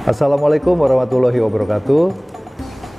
Assalamualaikum warahmatullahi wabarakatuh.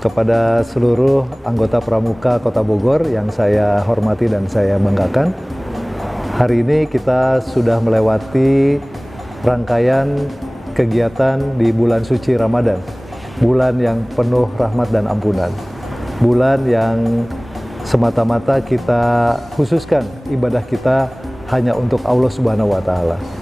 Kepada seluruh anggota Pramuka Kota Bogor yang saya hormati dan saya banggakan. Hari ini kita sudah melewati rangkaian kegiatan di bulan suci Ramadan. Bulan yang penuh rahmat dan ampunan. Bulan yang semata-mata kita khususkan ibadah kita hanya untuk Allah Subhanahu wa taala.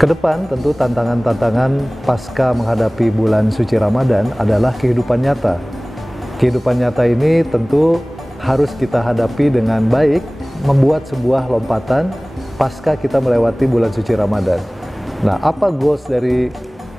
Ke depan tentu tantangan-tantangan pasca menghadapi bulan suci Ramadan adalah kehidupan nyata. Kehidupan nyata ini tentu harus kita hadapi dengan baik, membuat sebuah lompatan pasca kita melewati bulan suci Ramadan. Nah, apa goals dari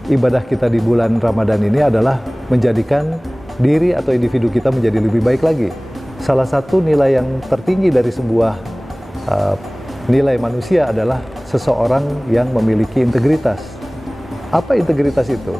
ibadah kita di bulan Ramadan ini adalah menjadikan diri atau individu kita menjadi lebih baik lagi. Salah satu nilai yang tertinggi dari sebuah uh, nilai manusia adalah seseorang yang memiliki integritas. Apa integritas itu?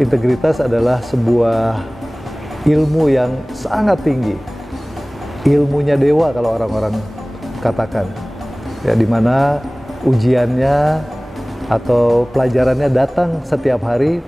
Integritas adalah sebuah ilmu yang sangat tinggi. Ilmunya dewa kalau orang-orang katakan. Ya, di mana ujiannya atau pelajarannya datang setiap hari,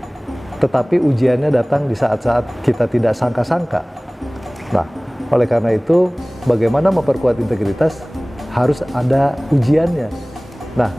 tetapi ujiannya datang di saat-saat kita tidak sangka-sangka. Nah, oleh karena itu, bagaimana memperkuat integritas harus ada ujiannya Nah,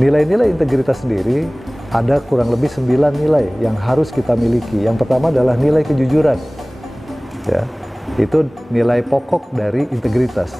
nilai-nilai integritas sendiri ada kurang lebih sembilan nilai yang harus kita miliki. Yang pertama adalah nilai kejujuran. Ya, itu nilai pokok dari integritas.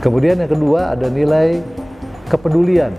Kemudian yang kedua ada nilai kepedulian.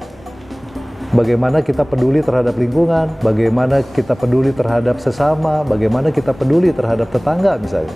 Bagaimana kita peduli terhadap lingkungan, bagaimana kita peduli terhadap sesama, bagaimana kita peduli terhadap tetangga misalnya.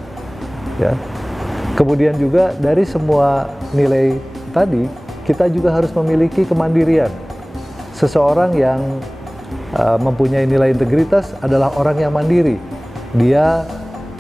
Ya. Kemudian juga dari semua nilai tadi kita juga harus memiliki kemandirian. Seseorang yang uh, mempunyai nilai integritas adalah orang yang mandiri. Dia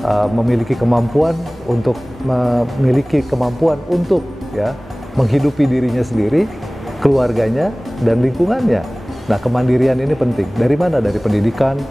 uh, memiliki kemampuan untuk memiliki kemampuan untuk ya menghidupi dirinya sendiri, keluarganya dan lingkungannya. Nah, kemandirian ini penting. Dari mana? Dari pendidikan,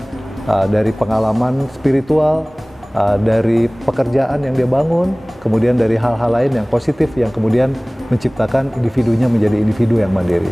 uh, dari pengalaman spiritual, uh, dari pekerjaan yang dia bangun, kemudian dari hal-hal lain yang positif yang kemudian menciptakan individunya menjadi individu yang mandiri.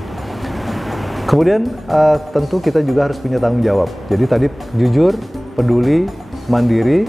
Kemudian uh, tentu kita juga harus punya tanggung jawab. Jadi tadi jujur, peduli, mandiri,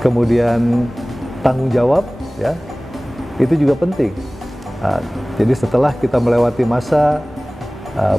kemudian tanggung jawab, ya itu juga penting. Uh, jadi setelah kita melewati masa uh,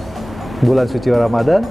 bulan suci Ramadan,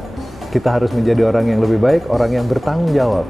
kita harus menjadi orang yang lebih baik, orang yang bertanggung jawab.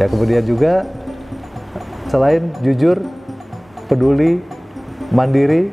Ya kemudian juga selain jujur, peduli, mandiri,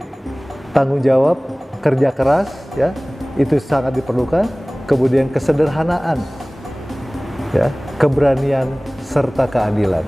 tanggung jawab, kerja keras, ya itu sangat diperlukan. Kemudian kesederhanaan, ya keberanian serta keadilan.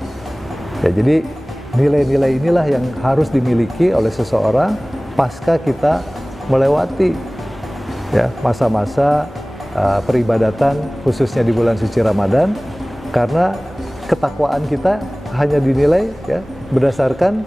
Ya jadi nilai-nilai inilah yang harus dimiliki oleh seseorang pasca kita melewati ya masa-masa uh, peribadatan khususnya di bulan suci Ramadan karena ketakwaan kita hanya dinilai ya berdasarkan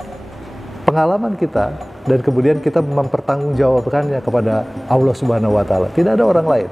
pengalaman kita dan kemudian kita mempertanggungjawabkannya kepada Allah Subhanahu wa taala. Tidak ada orang lain.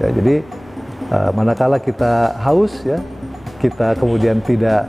Ya, jadi uh, manakala kita haus ya, kita kemudian tidak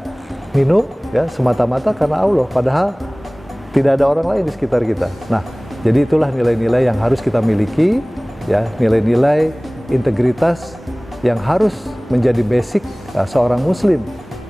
minum ya semata-mata karena Allah padahal tidak ada orang lain di sekitar kita. Nah, jadi itulah nilai-nilai yang harus kita miliki ya, nilai-nilai integritas yang harus menjadi basic uh, seorang muslim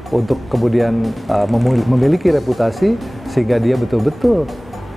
untuk kemudian uh, memiliki reputasi sehingga dia betul-betul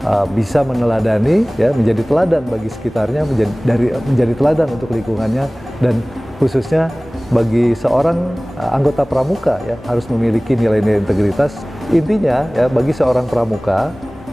uh, bisa meneladani ya menjadi teladan bagi sekitarnya menjadi dari menjadi teladan untuk lingkungannya dan khususnya bagi seorang uh, anggota pramuka ya harus memiliki nilai-nilai integritas. Intinya ya bagi seorang pramuka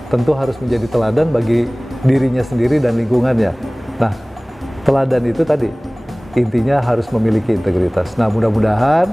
tentu harus menjadi teladan bagi dirinya sendiri dan lingkungannya. Nah teladan itu tadi intinya harus memiliki integritas. Nah mudah-mudahan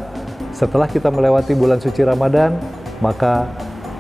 setelah kita melewati bulan suci Ramadan, maka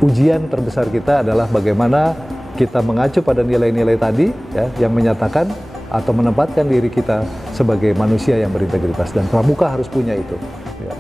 ujian terbesar kita adalah bagaimana kita mengacu pada nilai-nilai tadi ya, yang menyatakan atau menempatkan diri kita sebagai manusia yang berintegritas dan pramuka harus punya itu. Ya.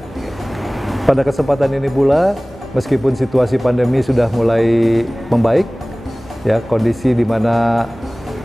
Pada kesempatan ini pula, meskipun situasi pandemi sudah mulai membaik, ya kondisi di mana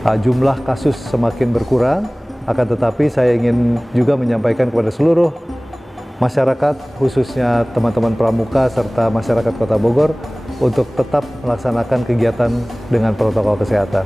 uh, jumlah kasus semakin berkurang, akan tetapi saya ingin juga menyampaikan kepada seluruh masyarakat khususnya teman-teman pramuka serta masyarakat Kota Bogor untuk tetap melaksanakan kegiatan dengan protokol kesehatan.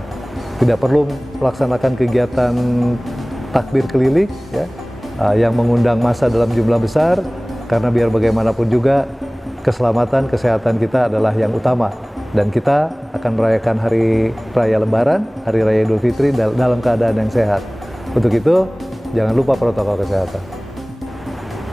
Tidak perlu melaksanakan kegiatan takbir keliling ya. uh, yang mengundang masa dalam jumlah besar karena biar bagaimanapun juga keselamatan kesehatan kita adalah yang utama dan kita akan merayakan hari raya lebaran, hari raya Idul Fitri dalam keadaan yang sehat. Untuk itu, jangan lupa protokol kesehatan.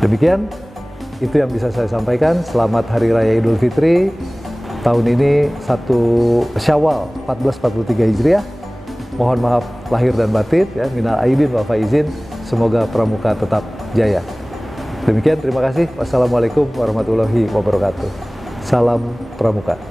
Demikian, itu yang bisa saya sampaikan. Selamat Hari Raya Idul Fitri. Tahun ini satu Syawal 1443 Hijriah. Mohon maaf lahir dan batin ya, minal aidin wa faizin. Semoga pramuka tetap jaya. Demikian, terima kasih. Wassalamualaikum warahmatullahi wabarakatuh. Salam pramuka.